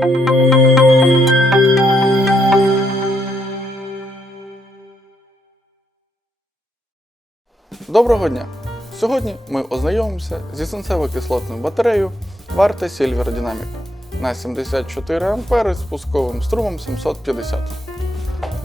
Доброго дня! Сьогодні ми ознайомимося зі свинцево-кислотною батареєю Varte Silver Dynamic на 74 А з пусковим струмом 750.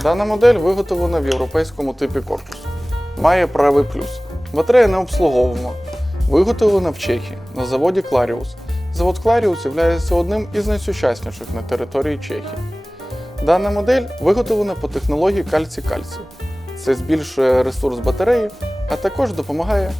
Дана модель виготовлена в європейському типі корпусу. Має правий плюс. Батарея не обслуговувана. Виготовлена в Чехії на заводі Clarius. Завод Clarius є одним із найсучасніших на території Чехії. Дана модель виготовлена по технології кальцій-кальцій. Це збільшує ресурс батареї, а також допомагає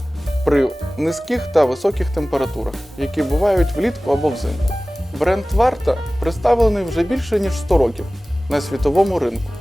при низьких та високих температурах, які бувають влітку або взимку. Бренд Варта представлений вже більше ніж 100 років на світовому ринку.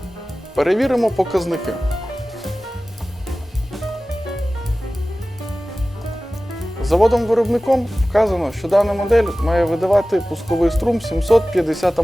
Перевіримо показники. Заводом-виробником вказано, що дана модель має видавати пусковий струм 750 А.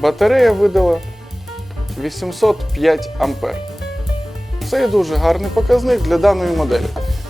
Батарея видала 805 ампер. Це є дуже гарний показник для даної моделі.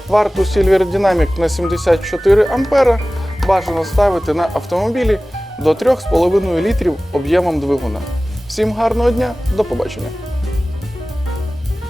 Варту Silver Dynamic на 74 ампера бажано ставити на автомобілі до 3,5 літрів об'ємом двигуна. Всім гарного дня, до побачення!